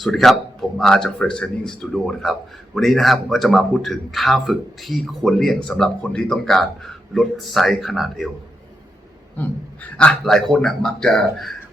สวัสดีครับ ผมอาจาก Flex Training Studio นะครับ วันนี้นะครับผมก็จะมาพูดถึงท่าฝึกที่ควรเลี่ยงสำหรับคนที่ต้องการลดไซส์ขนาดเอวอะหลายคนน่ะมักจะ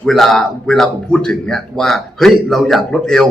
เวลาเวลาผมพูดถึงเนี่ยว่า เฮ้ย เราอยากลดเอว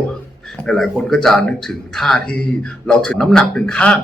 หลายๆคนก็จะนึกถึงท่าที่เราถือน้ำหนักหนึ่งข้าง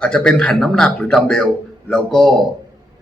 อาจจะเป็นแผ่นน้ำหนักหรือดัมเบล แล้วก็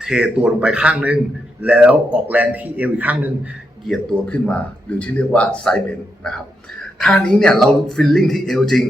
เทตัวลงไปข้างนึง แล้วออกแรงที่เอวอีกข้างนึง เหยียดตัวขึ้นมา หรือที่เรียกว่าไซเบนนะครับท่านี้เนี่ยเราฟิลลิ่งที่เอวจริง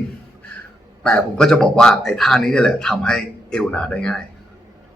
แต่ผมก็จะบอกว่าไอ้ท่านี้เนี่ยแหละทำให้เอวหนาได้ง่าย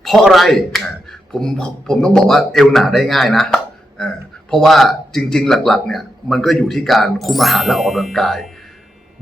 เพราะอะไรผมผมต้องบอกว่าเอวหนาได้ง่ายนะเพราะว่าจริง ๆ หลักๆ เนี่ยมันก็อยู่ที่การคุมอาหารและออกกำลังกาย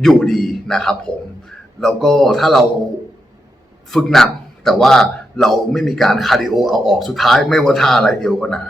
อยู่ดีนะครับผมแล้วก็ถ้าเราฝึกหนัก แต่ว่าเราไม่มีการคาร์ดิโอเอาออกสุดท้าย ไม่ว่าท่าอะไรเอวก็หนา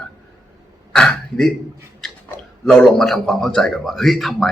อะทีนี้ เราลองมาทำความเข้าใจกันว่าเฮ้ยทำไม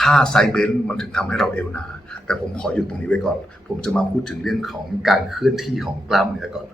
ท่าไซเบนมันถึงทำให้เราเอวหนา แต่ผมขอหยุดตรงนี้ไว้ก่อน ผมจะมาพูดถึงเรื่องของการเคลื่อนที่ของกล้ามเนื้อก่อน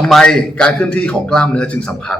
ทำไมการเคลื่อนที่ของกล้ามเนื้อจึงสำคัญ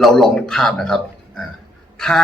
เราลองนึกภาพนะครับอ่าถ้า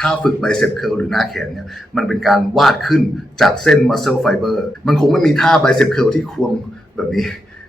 ถ้าฝึกไบเซปเคิลหรือหน้าแขนเนี่ยมันเป็นการวาดขึ้นจากเส้นมัสเซลไฟเบอร์มันคงไม่มีท่าไบเซปเคิลที่ควงแบบนี้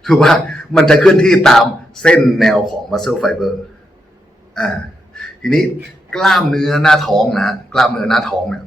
ถูกว่ามันจะเคลื่อนที่ตามเส้นแนวของมัสเซลไฟเบอร์อ่าทีนี้กล้ามเนื้อหน้าท้องนะกล้ามเนื้อหน้าท้องเนี่ย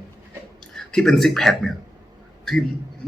ที่เป็นซิกแพคเนี่ยที่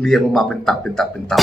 เรียงลงมาเป็นตับเป็นตับเป็นตับ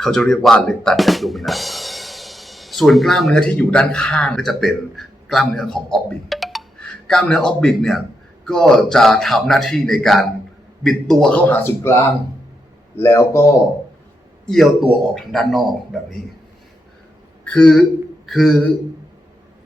เขาจะเรียกว่าเลตันแอบโดมินัส ส่วนกล้ามเนื้อที่อยู่ด้านข้างก็จะเป็นกล้ามเนื้อของออบบิกกล้ามเนื้อออบบิกเนี่ยก็จะทำหน้าที่ในการบิดตัวเข้าหาศูนย์กลาง แล้วก็เอียวตัวออกทางด้านนอกแบบนี้ คือคือ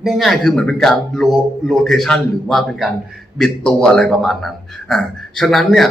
ง่ายๆคือเหมือนเป็นการโลโรเทชันหรือว่าเป็นการบิดตัวอะไรประมาณนั้น อ่า ฉะนั้นเนี่ย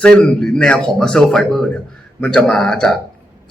เส้นหรือแนวของ muscle fiber เนี่ย มันจะมาจาก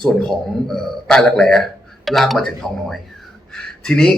ส่วนของออใต้รักแร้ ลากมาถึงท้องน้อย ทีนี้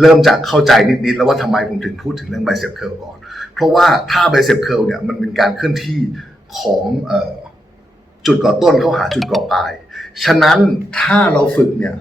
เริ่มจากเข้าใจนิดๆแล้วว่าทำไมผมถึงพูดถึงเรื่อง bicep curl ก่อน เพราะว่าถ้า bicep curl เนี่ยมันเป็นการเคลื่อนที่ของจุดก่อต้นเข้าหาจุดก่อปลาย ฉะนั้นถ้าเราฝึกเนี่ย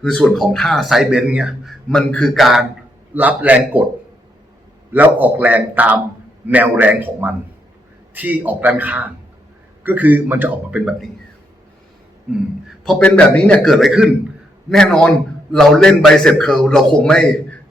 คือส่วนของท่าไซด์เบนเนี่ยมันคือการรับแรงกด แล้วออกแรงตามแนวแรงของมัน ที่ออกด้านข้าง ก็คือมันจะออกมาเป็นแบบนี้ อมพอเป็นแบบนี้เนี่ยเกิดอะไรขึ้น แน่นอนเราเล่นไบเซปเคิลเราคงไม่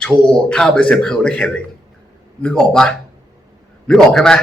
โชว์ท่าไบเซปเคิลและแขนเหล็กนึกออกปะนึกออกใช่ไหม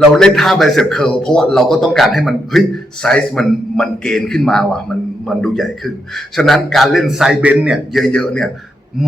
เราเล่นท่าไบเซปเคิลเพราะว่าเราก็ต้องการให้มันเฮ้ยไซส์มันมันเกณฑ์ขึ้นมาว่ะมันมันดูใหญ่ขึ้น ฉะนั้นการเล่นไซส์เบนเนี่ยเยอะๆเนี่ย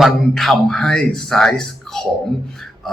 มันทำให้ไซส์ของอ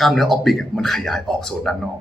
กล้ามเนื้อออบบิกมันขยายออกโซนด้านนอก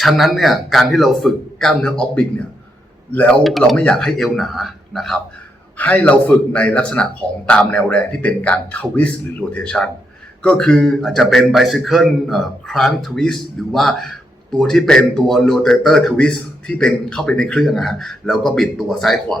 ฉะนั้นเนี่ยการที่เราฝึกกล้ามเนื้อออบบิกเนี่ย แล้วเราไม่อยากให้เอวหนานะครับ ให้เราฝึกในลักษณะของตามแนวแรงที่เป็นการทวิสต์หรือโรเทชันก็คืออาจจะเป็น bicycle เอ่อ crunch twist หรือว่าตัวที่เป็นตัว rotator twist ที่เป็นเข้าไปในเครื่องนะฮะแล้วก็บิดตัวซ้ายขวา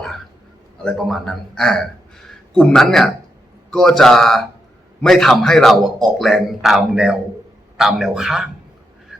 อะไรประมาณนั้นอ่ากลุ่มนั้นเนี่ยก็จะไม่ทำให้เราออกแรงตามแนวตามแนวข้าง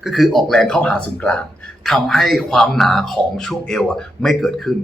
ก็คือออกแรงเข้าหาศูนย์กลางทำให้ความหนาของช่วงเอวอะไม่เกิดขึ้น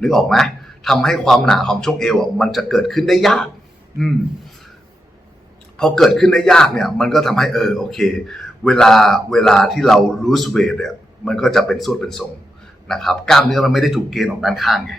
นึกออกไหมทำให้ความหนาของช่วงเอวอะมันจะเกิดขึ้นได้ยาก อืมพอเกิดขึ้นได้ยากเนี่ย มันก็ทำให้เออโอเค เวลาเวลาที่เรา lose weight เนี่ย มันก็จะเป็นส่วนเป็นทรงนะครับ กล้ามเนื้อมันไม่ได้ถูกเกณฑ์ออกด้านข้างไง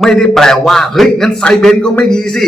ไม่ได้แปลว่า เฮ้ยงั้นไซเบนก็ไม่ดีสิ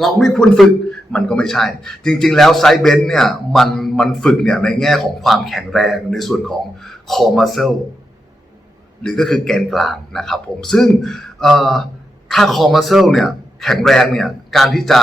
เราไม่ควรฝึก มันก็ไม่ใช่ จริง ๆ แล้วไซส์เบนเนี่ยมันมันฝึกเนี่ยในแง่ของความแข็งแรงในส่วนของคอมัสเซลหรือก็คือแกนกลางนะครับผมซึ่งถ้าคอมัสเซลเนี่ยแข็งแรงเนี่ยการที่จะ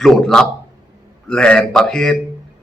โหลดรับแรงประเภท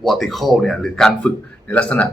vertical เนี่ยหรือการฝึกในลักษณะ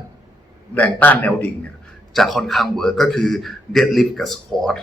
แรงต้านแนวดิ่งเนี่ยจะค่อนข้างเวิร์กก็คือ deadlift กับ squat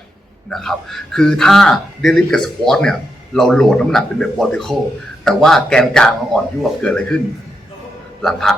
นะครับคือถ้า deadlift กับ squat เนี่ย เราโหลดน้ำหนักเป็นแบบ vertical แต่ว่าแกนกลางมันอ่อนยวบเกิดอะไรขึ้น หลังพัง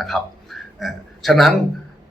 นะครับอ่อฉะนั้น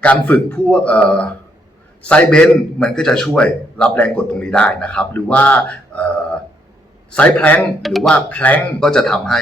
การฝึกพวกไซเบนมันก็จะช่วยรับแรงกดตรงนี้ได้นะครับ หรือว่าไซแพลงหรือว่าแพลงก์ก็จะทำให้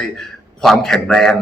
ความแข็งแรง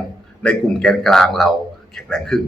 ในกลุ่มแกนกลางเราแข็งแรงขึ้น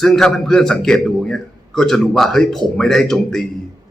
ซึ่งถ้าเพื่อนๆสังเกตดูเนี่ยก็จะรู้ว่าเฮ้ยผมไม่ได้โจมตี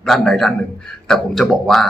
ด้านใดด้านหนึ่ง แต่ผมจะบอกว่า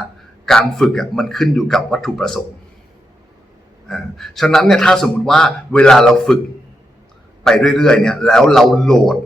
การฝึกอะมันขึ้นอยู่กับวัตถุประสงค์อ่าฉะนั้นเนี่ยถ้าสมมุติว่าเวลาเราฝึกไปเรื่อยๆเนี่ยแล้วเราโหลด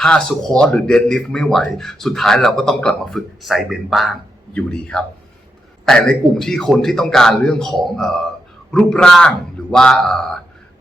ท่าสควอตหรือเดดลิฟต์ไม่ไหว สุดท้ายเราก็ต้องกลับมาฝึกไซเบนบ้างอยู่ดีครับ แต่ในกลุ่มที่คนที่ต้องการเรื่องของเออรูปร่างหรือว่าเอ่อ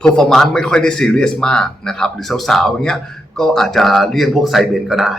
performance ไม่ค่อยได้ซีเรียสมากนะครับ หรือสาวๆอย่างเงี้ยก็อาจจะเลี่ยงพวกไซเบนก็ได้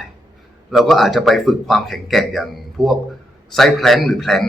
เราก็อาจจะไปฝึกความแข็งแกร่งอย่างพวกไซส์แพลงหรือแพลง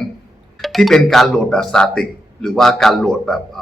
ที่เป็นการโหลดแบบสตาติก หรือว่าการโหลดแบบอ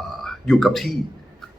อยู่กับที่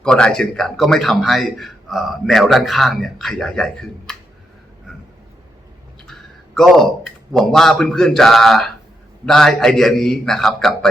ก็ได้เช่นกัน ก็ไม่ทำให้แนวด้านข้างเนี่ยขยายใหญ่ขึ้น ก็หวังว่าเพื่อนๆจะได้ไอเดียนี้นะครับ กลับไป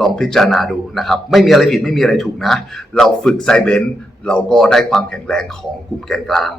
ลองพิจารณาดูนะครับ ไม่มีอะไรผิดไม่มีอะไรถูกนะ เราฝึกไซเบนซ์เราก็ได้ความแข็งแรงของกลุ่มแกนกลาง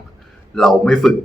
เราไม่ฝึก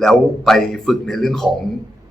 แล้วไปฝึกในเรื่องของ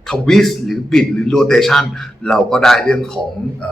ทวิสหรือบิดหรือโรเตชันเราก็ได้เรื่องของอ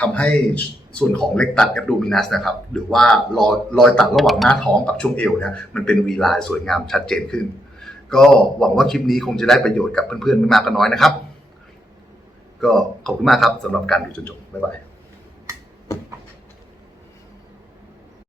ทำให้ส่วนของเล็กตัดแอบโดมินัสนะครับ หรือว่ารอยรอยตัดระหว่างหน้าท้องกับช่วงเอวเนี่ยมันเป็นวีไลน์สวยงามชัดเจนขึ้น ก็หวังว่าคลิปนี้คงจะได้ประโยชน์กับเพื่อนๆไม่มากก็น้อยนะครับ ก็ขอบคุณมากครับสำหรับการดูจนจบบ๊ายบาย